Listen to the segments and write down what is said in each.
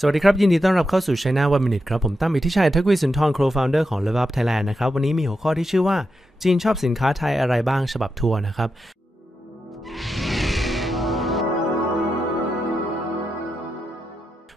สวัสดีครับ ยินดีต้อนรับเข้าสู่ China One Minute ครับ ผมตั้มอิทธิชัยทักวิสุนทร co-founder ของ Love Up Thailand นะครับ วันนี้มีหัวข้อที่ชื่อว่า จีนชอบสินค้าไทยอะไรบ้างฉบับทัวร์นะครับ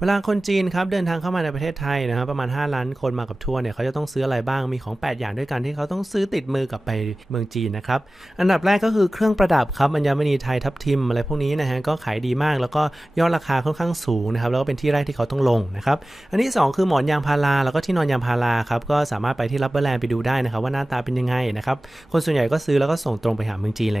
เวลาคนจีนครับเดินทางเข้ามาในประเทศไทยนะครับประมาณ 5 ล้านคนมากับทัวร์เนี่ยเขาจะต้องซื้ออะไรบ้างมีของ 8 อย่างด้วยกันที่เขาต้องซื้อติดมือกลับไปเมืองจีนนะครับอันดับแรกก็คือเครื่องประดับครับอัญมณีไทยทับทิมอะไรพวกนี้นะฮะก็ขายดีมาก แล้วก็ยอดราคาค่อนข้างสูงนะครับแล้วก็เป็นที่แรกที่เขาต้องลงนะครับอันที่ 2 คือหมอนยางพาราแล้วก็ที่นอนยางพาราครับก็สามารถไปที่รับเบอร์แลนด์ไปดูได้นะครับว่าหน้าตาเป็นยังไงนะครับคนส่วนใหญ่ก็ซื้อแล้วก็ส่งตรงไปหาเมืองจีนเล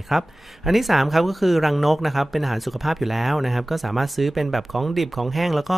ยครับอันที่3ครับก็คือรังนกนะครับเป็นอาหารสุขภาพอยู่แล้วนะครับก็สามารถซื้อเป็นแบบของดิบของแห้งแล้วก็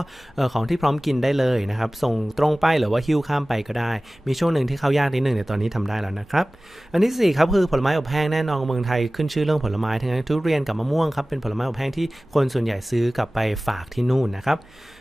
ของที่พร้อมกินได้เลยนะครับ ส่งตรงไปหรือว่าหิ้วข้ามไปก็ได้ มีช่วงหนึ่งที่เข้ายากนิดหนึ่งแต่ตอนนี้ทำได้แล้วนะครับ อันที่4ครับคือผลไม้อบแห้งแน่นอนเมืองไทยขึ้นชื่อเรื่องผลไม้ทั้งนั้นทุเรียนกับมะม่วงครับเป็นผลไม้อบแห้งที่คนส่วนใหญ่ซื้อกลับไปฝากที่นู่นนะครับ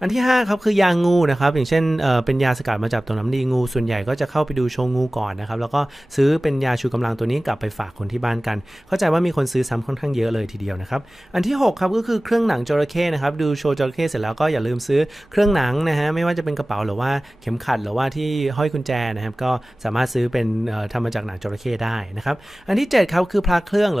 อันที่5ครับคือยางงูนะครับอย่างเช่นเเป็นยาสกัดมาจากตัวน้ำดีงู ส่วนใหญ่ก็จะเข้าไปดูโชว์งูก่อนนะครับแล้วก็ซื้อเป็นยาชูกำลังตัวนี้กลับไปฝากคนที่บ้านกัน เข้าใจว่ามีคนซื้อซ้ำค่อนข้างเยอะเลยทีเดียวนะครับอันที่ 6 ครับก็คือเครื่องหนังจระเข้นะครับดูโชว์จระเข้เสร็จแล้วก็อย่าลืมซื้อเครื่องหนังนะฮะไม่ว่าจะเป็นกระเป๋าหรือว่าเข็มขัดหรือว่าที่ห้อยกุญแจนะครับก็สามารถซื้อเป็นทำมาจากหนังจระเข้ได้นะครับอันที่7ครับคือพระเครื่องห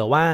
รือว่า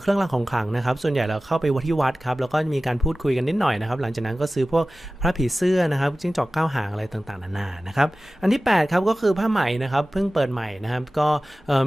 เครื่องรางของขลังนะครับส่วนใหญ่เราเข้าไปวัดที่วัดครับแล้วก็มีการพูดคุยกันนิดหน่อยนะครับหลังจากนั้นก็ซื้อพวกพระผีเสื้อนะครับจิ้งจอกก้าวหางอะไรต่างๆนานานะครับอันที่8ครับก็คือผ้าไหมนะครับเพิ่งเปิดใหม่นะครับก็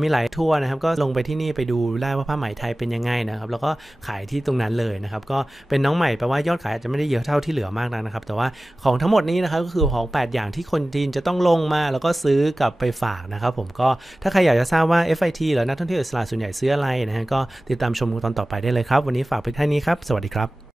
มีหลายทัวร์นะครับก็ลงไปที่นี่ไปดูได้ว่าผ้าไหมไทยเป็นยังไงนะครับแล้วก็ขายที่ตรงนั้นเลยนะครับก็เป็นน้องใหม่แปลว่ายอดขายอาจจะไม่ได้เยอะเท่าที่เหลือมากนะครับ แต่ว่าของทั้งหมดนี้นะครับก็คือของ 8 อย่างที่คนจีนจะต้องลงมาแล้วก็ซื้อกลับไปฝากนะครับผมก็ถ้าใครอยากจะทราบว่า FIT หรือนักท่องเที่ยวอิสระส่วนใหญ่ซื้ออะไรนะฮะก็ติดตามชมตอนต่อไปได้เลยครับ วันนี้ฝากไปแค่นี้ครับ สวัสดีครับ